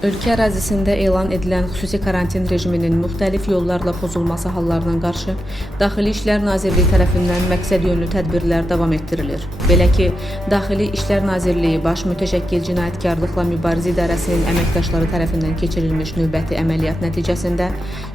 Ölkə ərazisində elan edilən xüsusi karantin rejiminin müxtəlif yollarla pozulması hallarına qarşı Daxili İşlər Nazirliyi tərəfindən məqsədyönlü tədbirlər davam etdirilir. Belə ki, Daxili İşlər Nazirliyi Baş Mütəşəkkil Cinayətkarlıqla Mübarizə İdarəsinin əməkdaşları tərəfindən keçirilmiş növbəti əməliyyat nəticəsində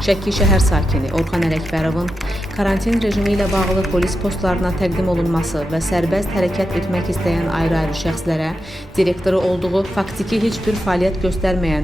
Şəki şəhər sakini Orxan Ələkbərovun karantin rejimi ilə bağlı polis postlarına təqdim olunması və sərbəst hərəkət etmək istəyən ayrı-ayrı şəxslərə direktoru olduğu faktiki heç bir fəaliyyət göstərməyən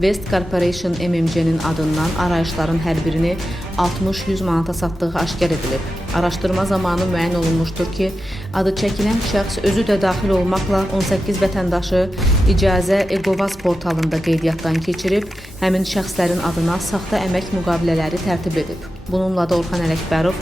West Corporation MMC-nin adından arayışların hər birini 60-100 manata satdığı aşkar edilib. Araşdırma zamanı müəyyən olunmuşdur ki, adı çəkilən şəxs özü də daxil olmaqla 18 vətəndaşı icazə Egovaz portalında qeydiyyatdan keçirib, həmin şəxslərin adına saxta əmək müqavilələri tərtib edib. Bununla da Orxan Ələkbərov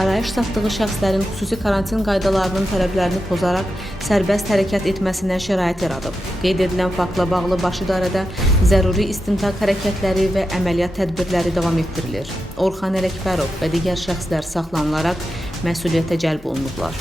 arayış satdığı şəxslərin xüsusi karantin qaydalarının tələblərini pozaraq sərbəst hərəkət etməsinə şərait yaradıb. Qeyd edilən faktla bağlı baş idarədə zəruri istintaq hərəkətləri və əməliyyat tədbirləri davam etdirilir. Orxan Ələkbərov və digər şəxslər saxlanılaraq məsuliyyətə cəlb olunublar.